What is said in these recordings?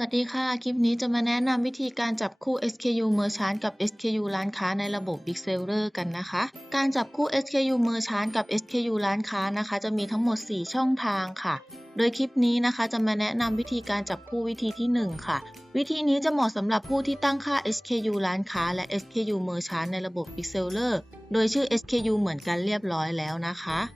วัสดีค่ะ คลิปนี้จะมาแนะนำวิธีการจับคู่ SKU Merchant กับ SKU ร้านค้าในระบบ Big Seller กันนะคะ การจับคู่ SKU Merchant กับ SKU ร้านค้านะคะ จะมีทั้งหมด 4 ช่องทางค่ะ โดยคลิปนี้นะคะจะมาแนะนำวิธีการจับคู่วิธีที่ 1 ค่ะ วิธีนี้จะเหมาะสำหรับผู้ที่ตั้งค่า SKU ร้านค้าและ SKU Merchant ในระบบ Big Seller โดยชื่อ SKU เหมือนกันเรียบร้อยแล้วนะคะ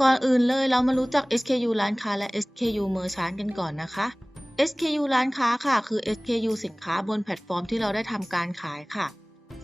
ก่อนอื่นเลยเรามารู้จัก SKU ร้านค้าและ SKU Merchant กันก่อนนะคะ SKU ร้านค้าค่ะ คือ SKU สินค้าบนแพลตฟอร์มที่เราได้ทำการขายค่ะ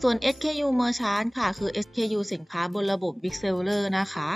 ส่วน SKU Merchant ค่ะ คือ SKU สินค้าบนระบบ Big Seller นะคะ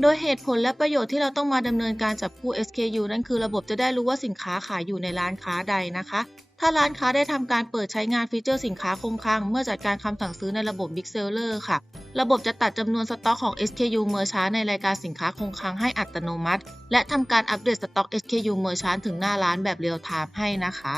โดยเหตุผลและประโยชน์ที่เราต้องมาดำเนินการจับคู่ SKU นั่นคือระบบจะได้รู้ว่าสินค้าขายอยู่ในร้านค้าใดนะคะ ถ้าร้านค้าได้ทำการเปิดใช้งานฟีเจอร์สินค้าคงคลังเมื่อจัดการคำสั่งซื้อในระบบ Big Seller ค่ะ ระบบจะตัดจำนวนสต็อกของ SKU Merchant ในรายการสินค้าคงคลังให้อัตโนมัติ และทำการอัปเดตสต็อก SKU Merchant ถึงหน้าร้านแบบเรียลไทม์ให้นะคะ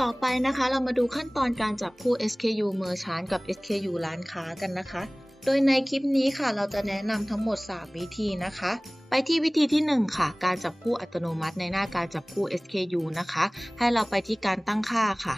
ต่อไปนะคะเรามาดูขั้นตอนการจับคู่ SKU Merchant กับ SKU ร้านค้ากันนะคะ โดยในคลิปนี้ค่ะ เราจะแนะนำทั้งหมด 3 วิธีนะคะ ไปที่วิธีที่ 1 ค่ะ การจับคู่อัตโนมัติในหน้าการจับคู่ SKU นะคะ ให้เราไปที่การตั้งค่าค่ะ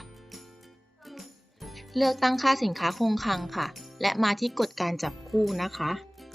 เลือกตั้งค่าสินค้าคงคลังค่ะ และมาที่กฎการจับคู่นะคะ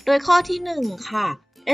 โดยข้อที่ 1 ค่ะ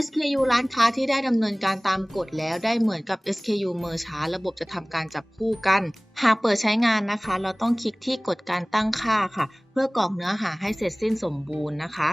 SKU ร้านค้าที่ได้ดำเนินการตามกฎแล้วได้เหมือนกับ SKU Merchant ระบบจะทำการจับคู่กัน หากเปิดใช้งานนะคะ เราต้องคลิกที่กฎการตั้งค่าค่ะ เพื่อกรอกเนื้อหาให้เสร็จสิ้นสมบูรณ์นะคะ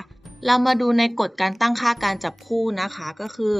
เรามาดูในกฎการตั้งค่าการจับคู่นะคะก็คือ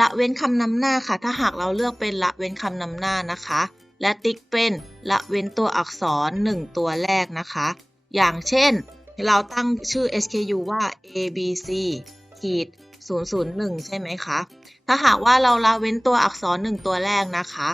ละเว้นคำนำหน้าค่ะ ถ้าหากเราเลือกเป็นละเว้นคำนำหน้านะคะ และติ๊กเป็นละเว้นตัวอักษร 1 ตัวแรกนะคะ อย่างเช่น เราตั้งชื่อ SKU ว่า ABC ขีด 001 ใช่ไหมคะ ถ้าหากว่าเราละเว้นตัวอักษร 1 ตัวแรกนะคะ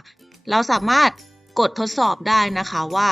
เราสามารถกดทดสอบได้นะคะว่า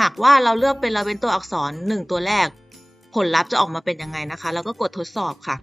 หากว่าเราเลือกเป็นละเว้นตัวอักษร 1 ตัวแรก ผลลัพธ์จะออกมาเป็นยังไงนะคะ แล้วก็กดทดสอบค่ะ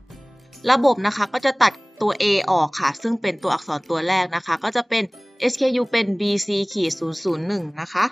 ระบบนะคะก็จะตัดตัว A ออกค่ะ ซึ่งเป็นตัวอักษรตัวแรกนะคะ ก็จะเป็น SKU เป็น BC ขีด001 นะคะ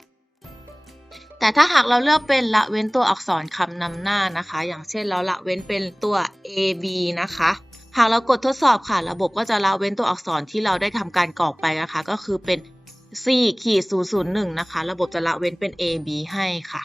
แต่ถ้าหากเราเลือกเป็นละเว้นตัวอักษรคำนำหน้านะคะ อย่างเช่นเราละเว้นเป็นตัว AB นะคะ หากเรากดทดสอบค่ะ ระบบก็จะละเว้นตัวอักษรที่เราได้ทำการกรอกไปนะคะ ก็คือเป็น C ขีด001 นะคะ ระบบจะละเว้นเป็น AB ให้ค่ะ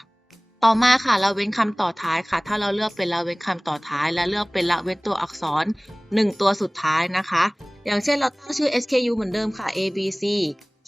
ต่อมาค่ะละเว้นคำต่อท้ายค่ะ ถ้าเราเลือกเป็นละเว้นคำต่อท้าย และเลือกเป็นละเว้นตัวอักษร 1 ตัวสุดท้ายนะคะ อย่างเช่นเราตั้งชื่อ SKU เหมือนเดิมค่ะ ABC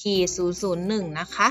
ขีด001 นะคะ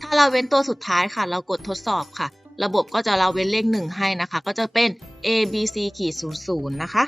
ถ้าเราเว้นตัวสุดท้ายค่ะ เรากดทดสอบค่ะ ระบบก็จะเราเว้นเลข 1 ให้นะคะ ก็จะเป็น ABC ขีด00 นะคะ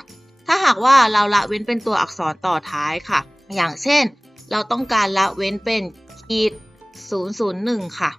ถ้าหากว่าเราละเว้นเป็นตัวอักษรต่อท้ายค่ะ อย่างเช่น เราต้องการละเว้นเป็นขีด001 ค่ะ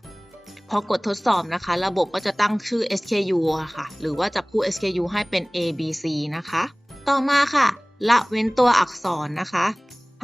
พอกดทดสอบนะคะ ระบบก็จะตั้งชื่อ SKU ค่ะ หรือว่าจับคู่ SKU ให้เป็น ABC นะคะ ต่อมาค่ะ ละเว้นตัวอักษรนะคะ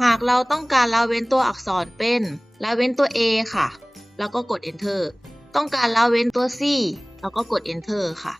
หากเราต้องการละเว้นตัวอักษรเป็นละเว้นตัว A ค่ะ แล้วก็กด enter ต้องการละเว้นตัว C แล้วก็กด enter ค่ะ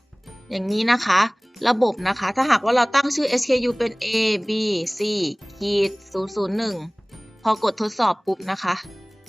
อย่างนี้นะคะ ระบบนะคะ ถ้าหากว่าเราตั้งชื่อ SKU เป็น A B C ขีด001 พอกดทดสอบปุ๊บนะคะ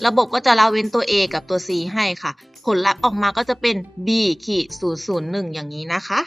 ระบบก็จะละเว้นตัว A กับตัว C ให้ค่ะ ผลลัพธ์ออกมาก็จะเป็น B ขีด001 อย่างนี้นะคะ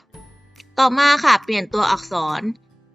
ต่อมาค่ะ เปลี่ยนตัวอักษร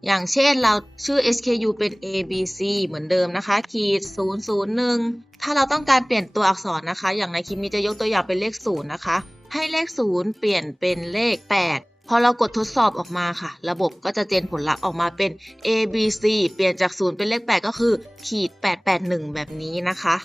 อย่างเช่นเราชื่อ SKU เป็น A B C เหมือนเดิมนะคะ ขีด001 ถ้าเราต้องการเปลี่ยนตัวอักษรนะคะ อย่างในคลิปนี้จะยกตัวอย่างเป็นเลข0นะคะ ให้เลข 0 เปลี่ยนเป็นเลข 8 พอเรากดทดสอบออกมาค่ะ ระบบก็จะเจนผลลัพธ์ออกมาเป็น A B C เปลี่ยนจาก 0 เป็นเลข 8 ก็คือขีด 881 แบบนี้นะคะ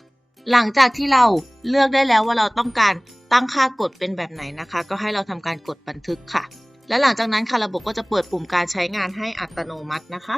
หลังจากที่เราเลือกได้แล้วว่าเราต้องการตั้งค่ากดเป็นแบบไหนนะคะ ก็ให้เราทำการกดบันทึกค่ะ และหลังจากนั้นค่ะระบบก็จะเปิดปุ่มการใช้งานให้อัตโนมัตินะคะ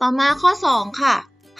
ต่อมาข้อ 2 ค่ะ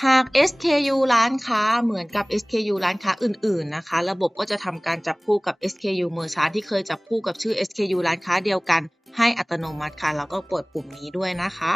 หาก SKU ร้านค้าเหมือนกับ SKU ร้านค้าอื่น ๆ นะคะ ระบบก็จะทำการจับคู่กับ SKU Merchant ที่เคยจับคู่กับชื่อ SKU ร้านค้าเดียวกัน ให้อัตโนมัติค่ะ แล้วก็เปิดปุ่มนี้ด้วยนะคะ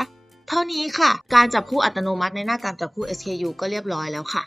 เท่านี้ค่ะ การจับคู่อัตโนมัติในหน้าการจับคู่ SKU ก็เรียบร้อยแล้วค่ะ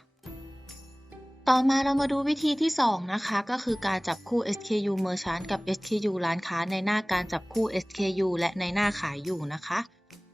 ต่อมาเรามาดูวิธีที่ 2 นะคะ ก็คือการจับคู่ SKU Merchant กับ SKU ร้านค้าในหน้าการจับคู่ SKU และในหน้าขายอยู่นะคะ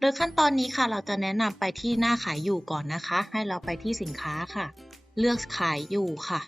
โดยขั้นตอนนี้ค่ะ เราจะแนะนำไปที่หน้าขายอยู่ก่อนนะคะ ให้เราไปที่สินค้าค่ะ เลือกขายอยู่ค่ะ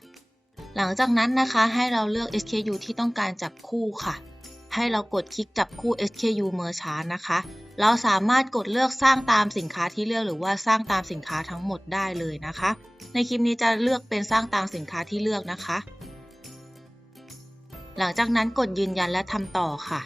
หลังจากนั้นนะคะให้เราเลือก SKU ที่ต้องการจับคู่ค่ะ ให้เรากดคลิกจับคู่ SKU Merchant นะคะ เราสามารถกดเลือกสร้างตามสินค้าที่เลือกหรือว่าสร้างตามสินค้าทั้งหมดได้เลยนะคะ ในคลิปนี้จะเลือกเป็นสร้างตามสินค้าที่เลือกนะคะ หลังจากนั้นกดยืนยันและทำต่อค่ะ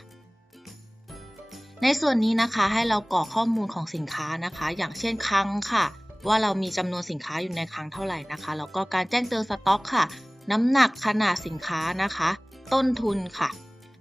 ในส่วนนี้นะคะให้เรากรอกข้อมูลของสินค้านะคะ อย่างเช่นคลังค่ะ ว่าเรามีจำนวนสินค้าอยู่ในคลังเท่าไหร่นะคะแล้วก็การแจ้งเตือนสต็อกค่ะ น้ำหนักขนาดสินค้านะคะ ต้นทุนค่ะ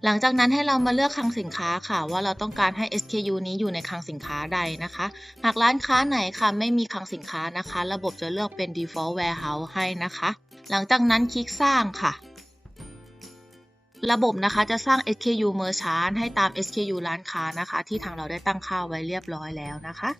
หลังจากนั้นให้เรามาเลือกคลังสินค้าค่ะ ว่าเราต้องการให้ SKU นี้อยู่ในคลังสินค้าใดนะคะ หากร้านค้าไหนค่ะไม่มีคลังสินค้านะคะ ระบบจะเลือกเป็น default warehouse ให้นะคะ หลังจากนั้นคลิกสร้างค่ะ ระบบนะคะจะสร้าง SKU Merchant ให้ตาม SKU ร้านค้านะคะ ที่ทางเราได้ตั้งค่าไว้เรียบร้อยแล้วนะคะ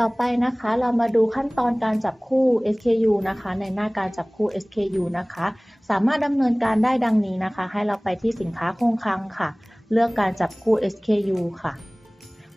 ต่อไปนะคะเรามาดูขั้นตอนการจับคู่ SKU นะคะ ในหน้าการจับคู่ SKU นะคะ สามารถดำเนินการได้ดังนี้นะคะ ให้เราไปที่สินค้าคงคลังค่ะ เลือกการจับคู่ SKU ค่ะ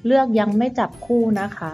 เลือกยังไม่จับคู่นะคะ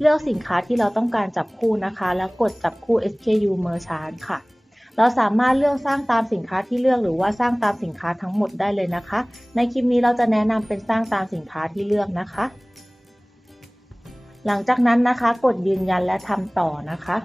เลือกสินค้าที่เราต้องการจับคู่นะคะ แล้วกดจับคู่ SKU Merchant ค่ะ เราสามารถเลือกสร้างตามสินค้าที่เลือกหรือว่าสร้างตามสินค้าทั้งหมดได้เลยนะคะ ในคลิปนี้เราจะแนะนำเป็นสร้างตามสินค้าที่เลือกนะคะ หลังจากนั้นนะคะ กดยืนยันและทำต่อนะคะ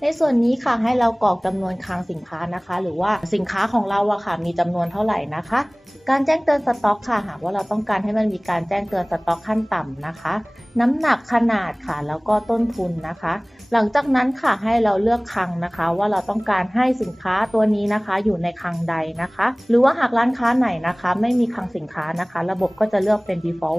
ในส่วนนี้ค่ะให้เรากรอกจำนวนคลังสินค้านะคะ หรือว่าสินค้าของเราอะค่ะมีจำนวนเท่าไหร่นะคะ การแจ้งเตือนสต็อกค่ะหากว่าเราต้องการให้มันมีการแจ้งเตือนสต็อกขั้นต่ำนะคะ น้ำหนักขนาดค่ะแล้วก็ต้นทุนนะคะ หลังจากนั้นค่ะให้เราเลือกคลังนะคะ ว่าเราต้องการให้สินค้าตัวนี้นะคะ อยู่ในคลังใดนะคะ หรือว่าหากร้านค้าไหนนะคะ ไม่มีคลังสินค้านะคะ ระบบก็จะเลือกเป็น default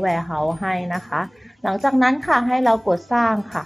warehouse ให้นะคะ หลังจากนั้นค่ะให้เรากดสร้างค่ะ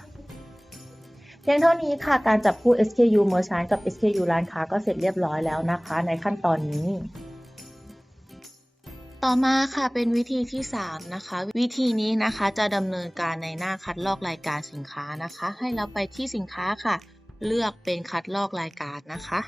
เพียงเท่านี้ค่ะการจับคู่ SKU Merchant กับ SKU ร้านค้าก็เสร็จเรียบร้อยแล้วนะคะ ในขั้นตอนนี้ ต่อมาค่ะเป็นวิธีที่ 3 นะคะ วิธีนี้นะคะจะดำเนินการในหน้าคัดลอกรายการสินค้านะคะ ให้เราไปที่สินค้าค่ะ เลือกเป็นคัดลอกรายการนะคะ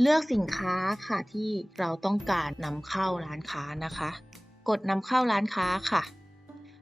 เลือกสินค้าค่ะที่เราต้องการนำเข้าร้านค้านะคะ กดนำเข้าร้านค้าค่ะ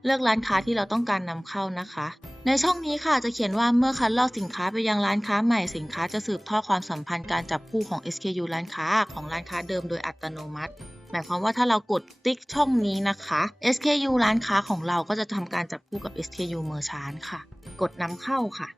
เลือกร้านค้าที่เราต้องการนำเข้านะคะ ในช่องนี้ค่ะจะเขียนว่าเมื่อคัดลอกสินค้าไปยังร้านค้าใหม่สินค้าจะสืบทอดความสัมพันธ์การจับคู่ของ SKU ร้านค้าของร้านค้าเดิมโดยอัตโนมัติ หมายความว่าถ้าเรากดติ๊กช่องนี้นะคะ SKU ร้านค้าของเราก็จะทำการจับคู่กับ SKU Merchant ค่ะ กดนำเข้าค่ะ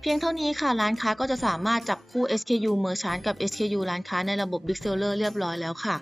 เพียงเท่านี้ค่ะ ร้านค้าก็จะสามารถจับคู่ SKU Merchant กับ SKU ร้านค้าในระบบ Big Seller เรียบร้อยแล้วค่ะ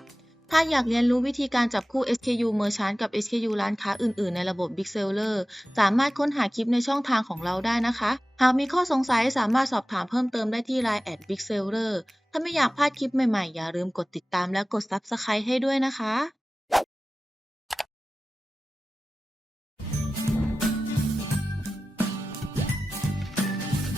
ถ้าอยากเรียนรู้วิธีการจับคู่ SKU Merchant กับ SKU ร้านค้าอื่น ๆ ในระบบ Big Seller สามารถค้นหาคลิปในช่องทางของเราได้นะคะ หากมีข้อสงสัยสามารถสอบถามเพิ่มเติมได้ที่ Line at Big Seller ถ้าไม่อยากพลาดคลิปใหม่ ๆ อย่าลืมกดติดตามและกด Subscribe ให้ด้วยนะคะ